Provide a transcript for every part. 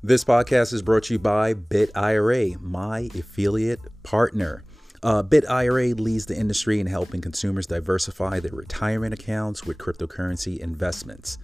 This podcast is brought to you by BitIRA, my affiliate partner. Uh, BitIRA leads the industry in helping consumers diversify their retirement accounts with cryptocurrency investments.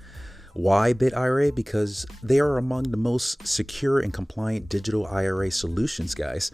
Why BitIRA? Because they are among the most secure and compliant digital IRA solutions, guys,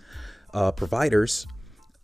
uh, providers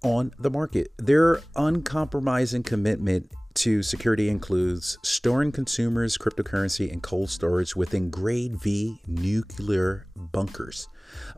on the market. Their uncompromising commitment to security includes storing consumers' cryptocurrency in cold storage within grade V nuclear bunkers,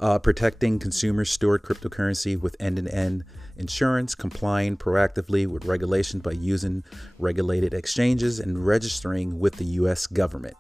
uh, protecting consumers' stored cryptocurrency with end to end insurance, complying proactively with regulations by using regulated exchanges, and registering with the U.S. government.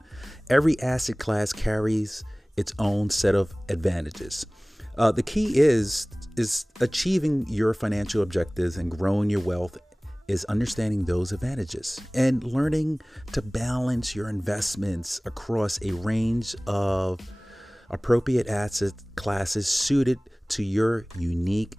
Every asset class carries its own set of advantages. Uh, the key is is achieving your financial objectives and growing your wealth is understanding those advantages and learning to balance your investments across a range of appropriate asset classes suited to your unique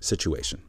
situation.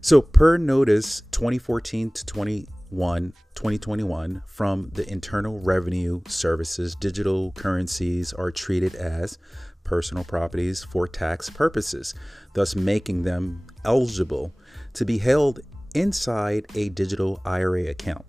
So, per notice 2014 to 21, 2021 from the Internal Revenue Services, digital currencies are treated as personal properties for tax purposes, thus making them eligible to be held inside a digital IRA account.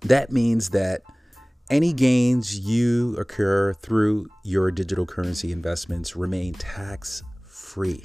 That means that any gains you occur through your digital currency investments remain tax free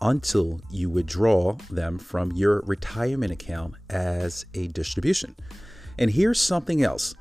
until you withdraw them from your retirement account as a distribution. And here's something else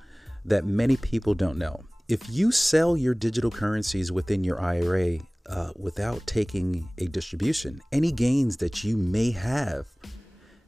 that many people don't know. If you sell your digital currencies within your IRA uh, without taking a distribution, any gains that you may have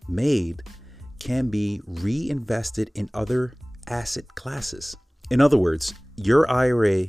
made can be reinvested in other asset classes. In other words, your IRA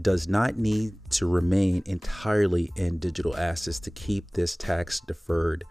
does not need to remain entirely in digital assets to keep this tax deferred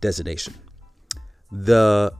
designation. The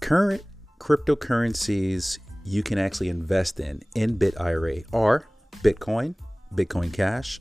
current cryptocurrencies you can actually invest in in BitIRA are Bitcoin, Bitcoin Cash,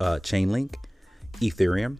uh, Chainlink, Ethereum,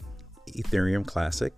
Ethereum Classic,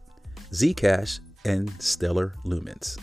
Zcash, and Stellar Lumens.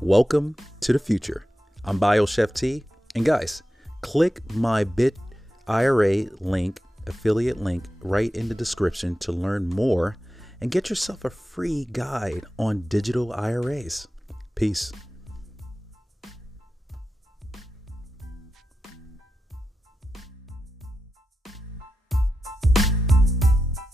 Welcome to the future. I'm BioChef T, and guys, click my Bit IRA link, affiliate link, right in the description to learn more and get yourself a free guide on digital IRAs. Peace.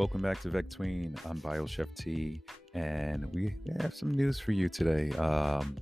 Welcome back to VecTween. I'm BioChef T, and we have some news for you today. Um,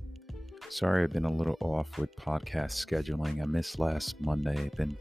sorry, I've been a little off with podcast scheduling. I missed last Monday. Been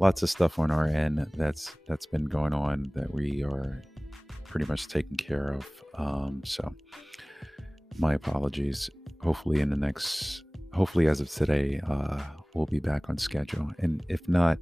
lots of stuff on our end that's that's been going on that we are pretty much taking care of. Um, so, my apologies. Hopefully, in the next, hopefully as of today, uh, we'll be back on schedule. And if not,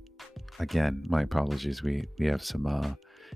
again, my apologies. We we have some. Uh,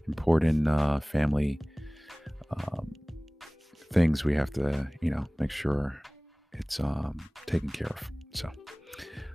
important uh, family um, things we have to, you know, make sure it's um, taken care of. So,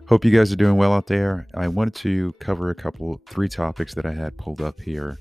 hope you guys are doing well out there. I wanted to cover a couple, three topics that I had pulled up here.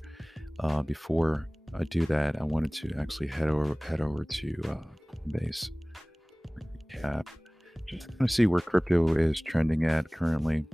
Uh, before I do that, I wanted to actually head over head over to uh, Coinbase recap, just kind of see where crypto is trending at currently.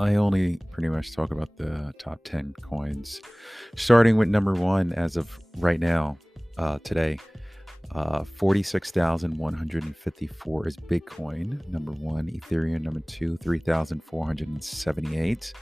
I only pretty much talk about the top 10 coins, starting with number one as of right now, uh, today. Uh, 46,154 is Bitcoin, number one. Ethereum, number two, 3,478.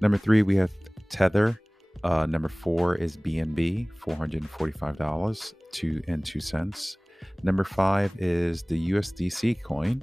Number three, we have Tether. Uh, number four is BNB, $445 two and two cents. Number five is the USDC coin,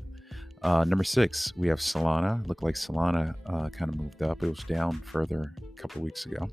Uh, number six, we have Solana. Look like Solana uh, kind of moved up. It was down further a couple weeks ago,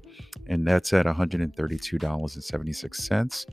and that's at $132.76.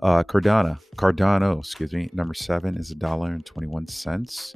Uh, Cardano, Cardano, excuse me, number seven is a dollar and 21 cents.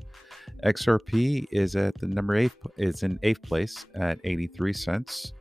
XRP is at the number eight, is in eighth place at 83 cents.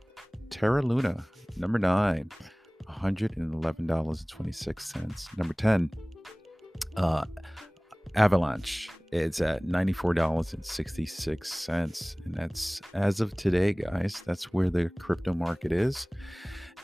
Terra Luna, number nine, $111.26. Number 10, uh, Avalanche. It's at $94.66. And that's as of today, guys. That's where the crypto market is.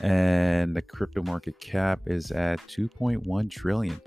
And the crypto market cap is at 2.1 trillion.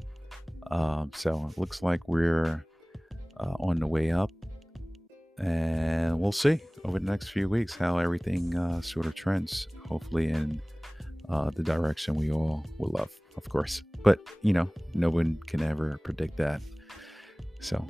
Um, so it looks like we're uh, on the way up. And we'll see over the next few weeks how everything uh, sort of trends, hopefully in uh, the direction we all will love, of course. But, you know, no one can ever predict that. So,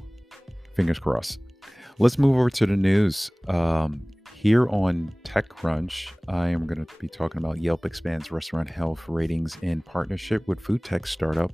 fingers crossed. Let's move over to the news. Um, here on TechCrunch, I am going to be talking about Yelp expands restaurant health ratings in partnership with food tech startup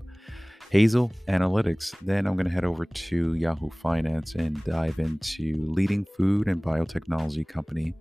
Hazel Analytics. Then I'm going to head over to Yahoo Finance and dive into leading food and biotechnology company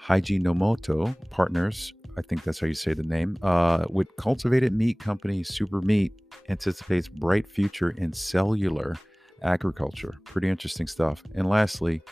Hajinomoto Partners. I think that's how you say the name. Uh, with cultivated meat company Super Meat anticipates bright future in cellular agriculture. Pretty interesting stuff. And lastly,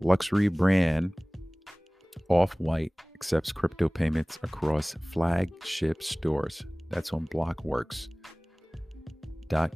luxury brand Off White accepts crypto payments across flagship stores. That's on Blockworks.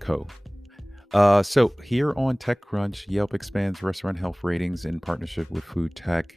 Co. Uh, so here on TechCrunch, Yelp expands restaurant health ratings in partnership with food tech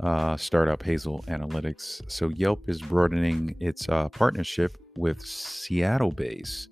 uh, startup Hazel Analytics. So Yelp is broadening its uh, partnership with Seattle-based,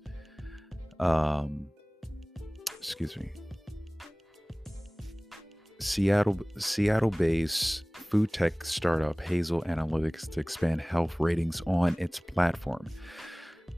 um, excuse me, Seattle Seattle-based food tech startup Hazel Analytics to expand health ratings on its platform.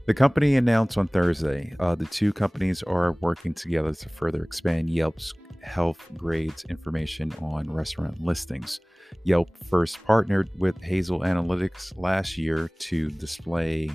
The company announced on Thursday uh, the two companies are working together to further expand Yelp's health grades information on restaurant listings. Yelp first partnered with Hazel Analytics last year to display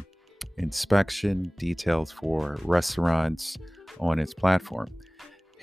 inspection details for restaurants on its platform.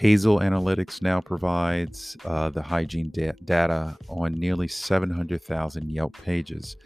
Hazel Analytics now provides uh, the hygiene da- data on nearly 700,000 Yelp pages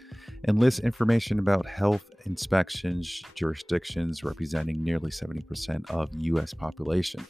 and lists information about health inspections jurisdictions representing nearly 70% of US population.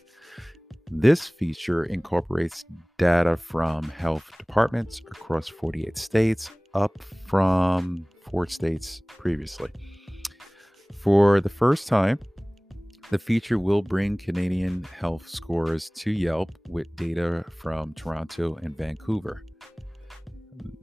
This feature incorporates data from health departments across 48 states, up from four states previously. For the first time, the feature will bring Canadian health scores to Yelp with data from Toronto and Vancouver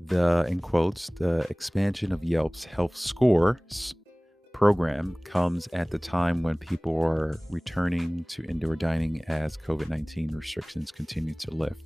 the in quotes the expansion of Yelp's health scores program comes at the time when people are returning to indoor dining as COVID-19 restrictions continue to lift.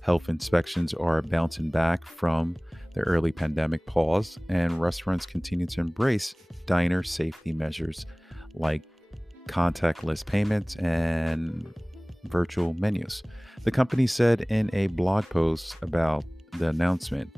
Health inspections are bouncing back from the early pandemic pause, and restaurants continue to embrace diner safety measures like contactless payments and virtual menus. The company said in a blog post about the announcement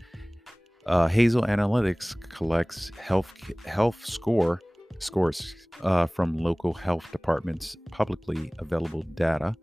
uh, Hazel Analytics collects health health score scores uh, from local health departments' publicly available data.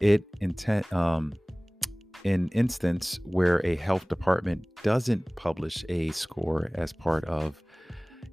It intent um, in instance where a health department doesn't publish a score as part of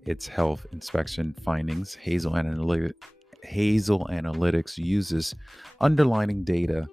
its health inspection findings, Hazel Analytics Hazel Analytics uses underlining data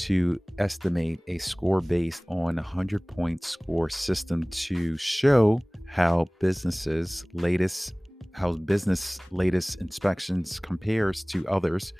to estimate a score based on a 100 point score system to show how businesses latest how business latest inspections compares to others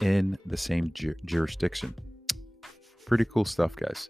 in the same ju- jurisdiction. Pretty cool stuff guys.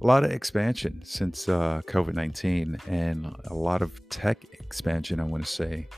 A lot of expansion since uh, covid-19 and a lot of tech expansion i want to say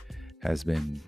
has been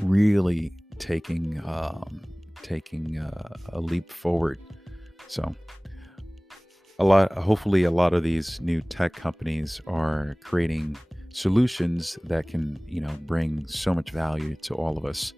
really taking um, taking uh, a leap forward. So, a lot, hopefully, a lot of these new tech companies are creating solutions that can, you know, bring so much value to all of us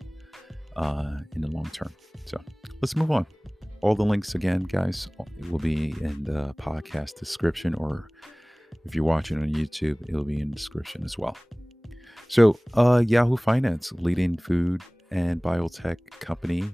uh, in the long term. So, let's move on. All the links again, guys, will be in the podcast description, or if you're watching on YouTube, it'll be in the description as well. So, uh, Yahoo Finance, leading food and biotech company,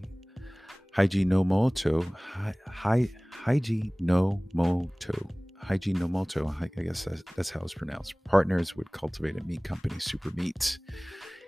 Hajinomoto, Hi, Hajinomoto, Hajinomoto, I guess that's, that's how it's pronounced, partners with cultivated meat company Super Meat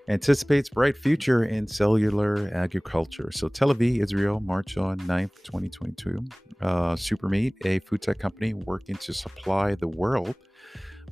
anticipates bright future in cellular agriculture. So Tel Aviv, Israel, March on 9th, 2022. Uh, Supermeat, a food tech company working to supply the world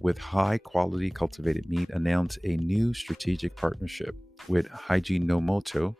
with high quality cultivated meat, announced a new strategic partnership with Hygiene Hajinomoto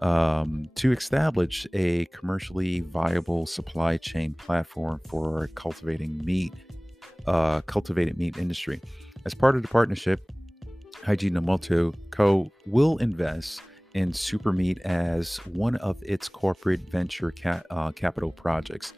um, to establish a commercially viable supply chain platform for cultivating meat, uh, cultivated meat industry. As part of the partnership, Hajinomoto Co. will invest in Supermeat as one of its corporate venture ca- uh, capital projects.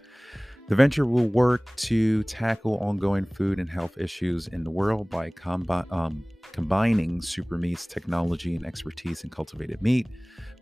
The venture will work to tackle ongoing food and health issues in the world by combi- um, combining Supermeat's technology and expertise in cultivated meat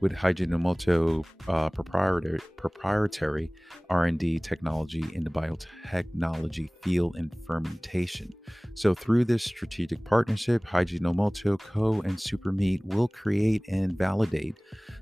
with Hajinomoto uh, proprietary, R&D technology in the biotechnology field and fermentation. So through this strategic partnership, Hajinomoto Co. and Supermeat will create and validate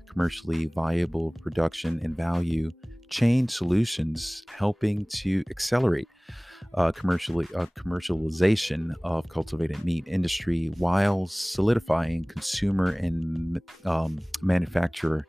commercially viable production and value chain solutions helping to accelerate uh, commercially uh, commercialization of cultivated meat industry while solidifying consumer and um, manufacturer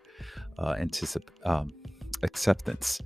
uh, anticip- um, acceptance.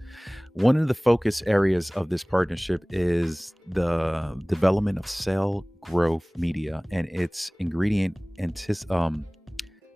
One of the focus areas of this partnership is the development of cell growth media and its ingredient antis- um,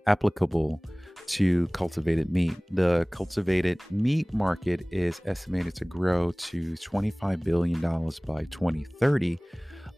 applicable to cultivated meat. The cultivated meat market is estimated to grow to $25 billion by 2030,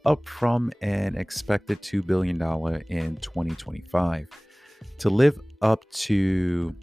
up from an expected $2 billion in 2025. To live up to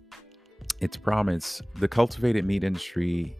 its promise, the cultivated meat industry,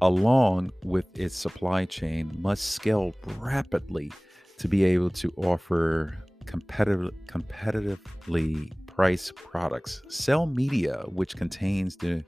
along with its supply chain, must scale rapidly to be able to offer competitive, competitively price products. Cell media, which contains the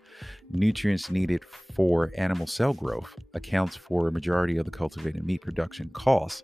nutrients needed for animal cell growth, accounts for a majority of the cultivated meat production costs.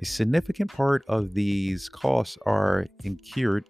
A significant part of these costs are incurred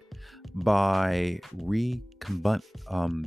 by recombinant, um,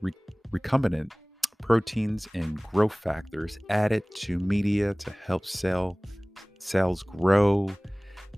re- proteins and growth factors added to media to help cell cells grow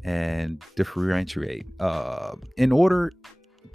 and differentiate. Uh, in order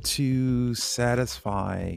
to satisfy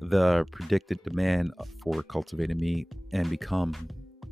the predicted demand uh, for cultivated meat and become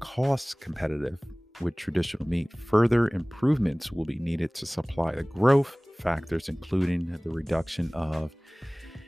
cost competitive with traditional meat, further improvements will be needed to supply the growth factors, including the reduction of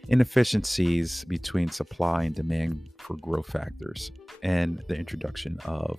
inefficiencies between supply and demand for growth factors, and the introduction of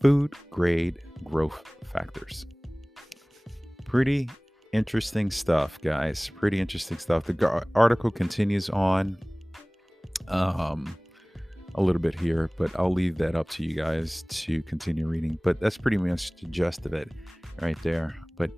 food grade growth factors. Pretty interesting stuff, guys. Pretty interesting stuff. The article continues on um, a little bit here, but I'll leave that up to you guys to continue reading. But that's pretty much the gist of it right there. But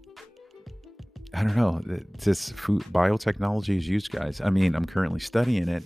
I don't know. This food biotechnology is used, guys. I mean, I'm currently studying it.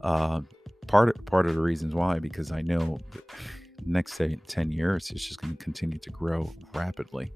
Uh, part of, part of the reasons why because I know next say 10 years it's just going to continue to grow rapidly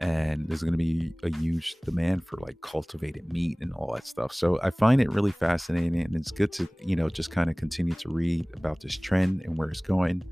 and there's going to be a huge demand for like cultivated meat and all that stuff. So I find it really fascinating and it's good to, you know, just kind of continue to read about this trend and where it's going.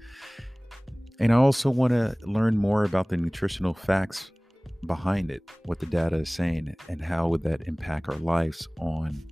And I also want to learn more about the nutritional facts behind it, what the data is saying and how would that impact our lives on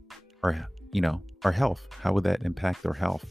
our, you know, our health? How would that impact our health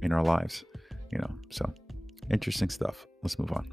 in our lives? You know, so interesting stuff. Let's move on.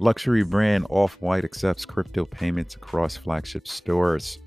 Luxury brand Off White accepts crypto payments across flagship stores.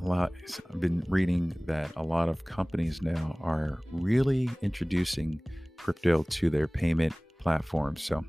A lot, I've been reading that a lot of companies now are really introducing crypto to their payment platforms. So,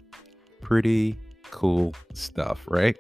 pretty cool stuff, right?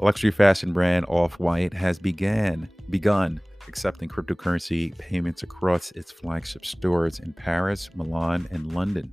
Luxury fashion brand Off White has began begun accepting cryptocurrency payments across its flagship stores in Paris, Milan, and London.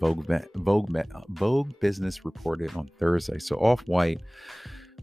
Vogue, Vogue, Vogue Business reported on Thursday. So Off White,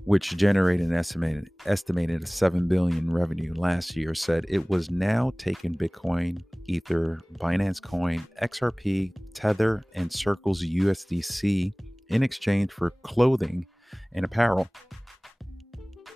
which generated an estimated estimated 7 billion revenue last year, said it was now taking Bitcoin, Ether, Binance Coin, XRP, Tether, and Circle's USDC in exchange for clothing and apparel.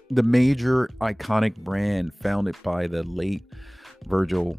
The major iconic brand founded by the late Virgil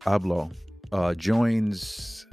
Abloh uh, joins.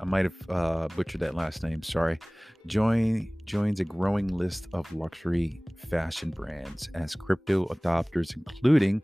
I might have uh, butchered that last name. Sorry. Join joins a growing list of luxury fashion brands as crypto adopters, including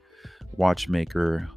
watchmaker,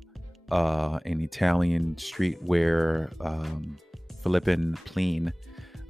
uh, an Italian streetwear, um, Philippine Plein.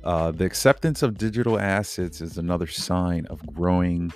Uh, the acceptance of digital assets is another sign of growing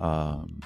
um,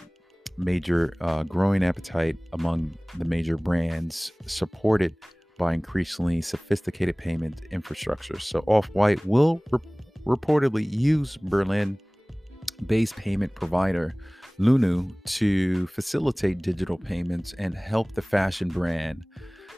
major uh, growing appetite among the major brands, supported by increasingly sophisticated payment infrastructure. So Off White will re- reportedly use Berlin-based payment provider Lunu to facilitate digital payments and help the fashion brand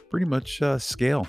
pretty much uh, scale.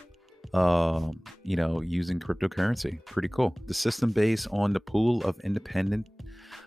Uh, you know, using cryptocurrency. Pretty cool. The system based on the pool of independent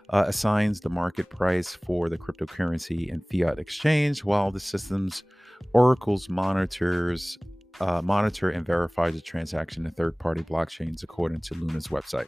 uh, assigns the market price for the cryptocurrency and fiat exchange, while the system's oracles monitors uh, monitor and verifies the transaction in third-party blockchains, according to Luna's website.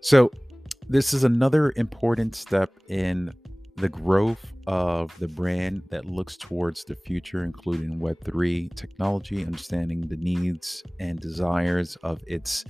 So, this is another important step in the growth of the brand that looks towards the future, including Web3 technology, understanding the needs and desires of its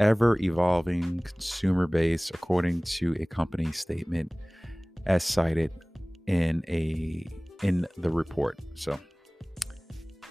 ever evolving consumer base, according to a company statement as cited in a in the report. So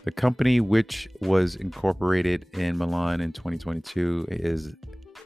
the company which was incorporated in Milan in 2022 is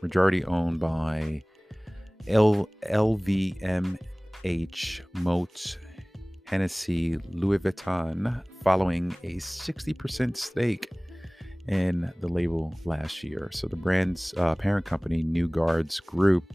majority owned by L LVMH Moët Hennessy Louis Vuitton following a 60% stake in the label last year. So the brand's uh, parent company, New Guards Group,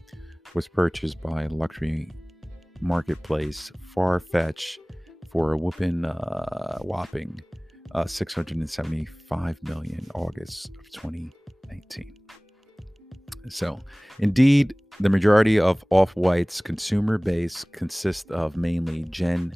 was purchased by luxury marketplace Farfetch for a whooping, uh, whopping uh, 675 million August of 2019. So, indeed, the majority of Off White's consumer base consists of mainly Gen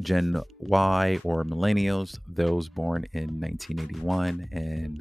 Gen Y or millennials, those born in 1981 and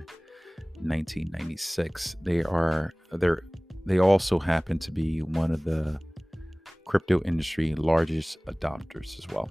1996. They are they they also happen to be one of the crypto industry largest adopters as well.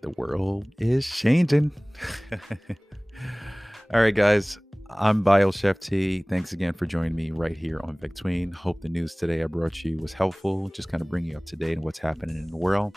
The world is changing. All right, guys. I'm Bio Chef T. Thanks again for joining me right here on Victween. Hope the news today I brought you was helpful, just kind of bring you up to date on what's happening in the world.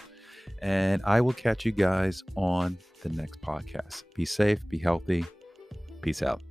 And I will catch you guys on the next podcast. Be safe, be healthy. Peace out.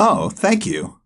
Oh, thank you.